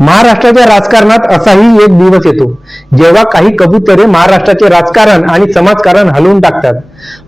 महाराष्ट्राच्या राजकारणात असाही एक दिवस येतो जेव्हा काही कबुतरे महाराष्ट्राचे राजकारण आणि समाजकारण हलवून टाकतात.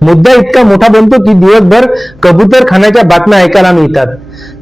मुद्दा इतका मोठा बनतो की दिवसभर कबूतर खाण्याच्या बातम्या ऐकायला मिळतात.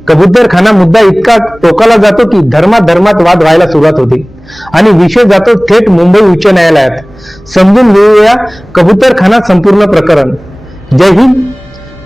कबुतरखाना मुद्दा इतका टोकाला जातो की धर्माधर्मात वाद व्हायला सुरुवात होते आणि विषय जातो थेट मुंबई उच्च न्यायालयात. समजून घेऊया कबुतरखाना संपूर्ण प्रकरण. जय हिंद.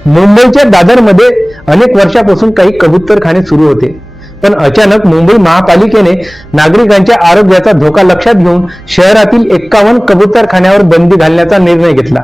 मुंबईच्या दादरमध्ये अनेक वर्षापासून काही कबुतरखाने सुरू होते. पण अचानक मुंबई महापालिकेने नागरिकांच्या आरोग्याचा धोका लक्षात घेऊन शहरातील एक्कावन्न कबूतरखान्यावर बंदी घालण्याचा निर्णय घेतला.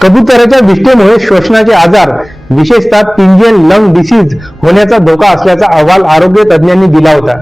कबुतराच्या विष्ठेमुळे श्वसनाचे आजार विशेषतः पिंजन लंग डिसीज होण्याचा धोका असल्याचा अहवाल आरोग्य तज्ज्ञांनी दिला होता.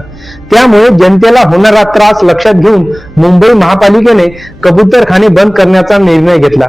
त्यामुळे जनतेला होणारा त्रास लक्षात घेऊन मुंबई महापालिकेने कबूतरखाने बंद करण्याचा निर्णय घेतला.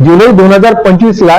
जुलै दोन हजार पंचवीस ला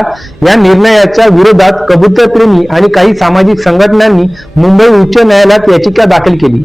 या निर्णयाच्या विरोधात कबूतरप्रेमी आणि काही सामाजिक संघटनांनी मुंबई उच्च न्यायालयात याचिका दाखल केली.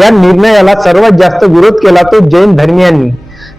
या निर्णयाला सर्वात जास्त विरोध केला तो जैन धर्मियांनी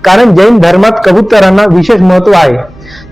कारण जैन धर्मात कबुतरांना विशेष महत्त्व आहे.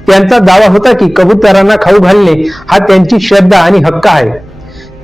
त्यांचा दावा होता की कबुतरांना खाऊ घालणे हा त्यांची श्रद्धा आणि हक्क आहे.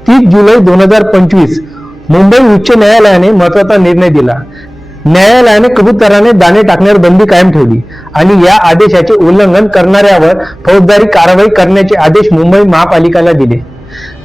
तीस जुलै दोन हजार पंचवीस मुंबई उच्च न्यायालयाने महत्त्वाचा निर्णय दिला. न्यायालयाने कबुतराने दाणे टाकण्यावर बंदी कायम ठेवली आणि या आदेशाचे उल्लंघन करणाऱ्यावर फौजदारी कारवाई करण्याचे आदेश मुंबई महापालिकेला दिले.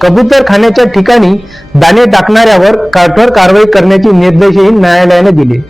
कबूतरखान्याच्या ठिकाणी दाणे टाकणाऱ्यावर कठोर कारवाई करण्याचे निर्देशही न्यायालयाने दिले.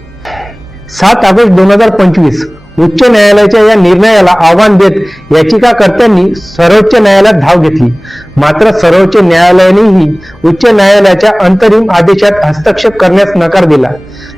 सात ऑगस्ट दोन हजार पंचवीस उच्च न्यायालयाच्या या निर्णयाला आव्हान देत याचिकाकर्त्यांनी सर्वोच्च न्यायालयात धाव घेतली. मात्र सर्वोच्च न्यायालयानेही उच्च न्यायालयाच्या अंतरिम आदेशात हस्तक्षेप करण्यास नकार दिला.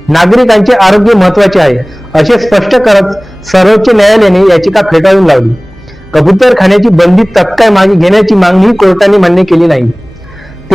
नागरिकांचे आरोग्य महत्त्वाचे आहे असे स्पष्ट करत सर्वोच्च न्यायालयाने याचिका फेटाळून लावली. कबूतरखान्याची बंदी तत्काळ मागे घेण्याची मागणी कोर्टाने मान्य केली नाही.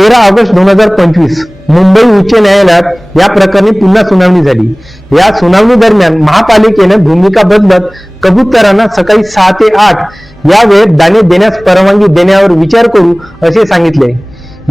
तेरा ऑगस्ट दोन हजार पंचवीस मुंबई उच्च न्यायालयात या प्रकरणी पुन्हा सुनावणी झाली. या सुनावणी दरम्यान महापालिकेने भूमिका बदलत कबुतरांना सकाळी सहा ते आठ या वेळेत दाणे देण्यास परवानगी देण्यावर विचार करू असे सांगितले.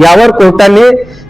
यावर कोर्टाने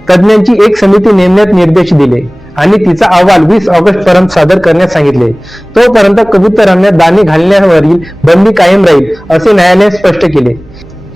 तज्ज्ञांची एक समिती नेमण्यात निर्देश दिले आणि तिचा अहवाल वीस ऑगस्ट पर्यंत सादर करण्यास सांगितले. तोपर्यंत कबुतरांना दाणे घालण्यावरील बंदी कायम राहील असे न्यायालयाने स्पष्ट केले.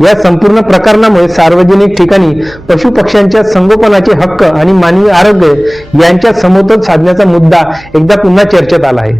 या संपूर्ण प्रकरणामुळे सार्वजनिक ठिकाणी पशु पक्ष्यांच्या संगोपनाचे हक्क आणि मानवी आरोग्य यांच्या समतोल साधण्याचा मुद्दा एकदा पुन्हा चर्चेत आला आहे.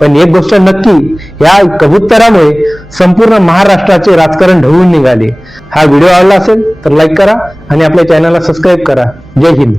पण एक गोष्ट नक्की या कबुतरामुळे संपूर्ण महाराष्ट्राचे राजकारण ढवळून निघाले. हा व्हिडिओ आवडला असेल तर लाईक करा आणि आपल्या चॅनलला सबस्क्राईब करा. जय हिंद.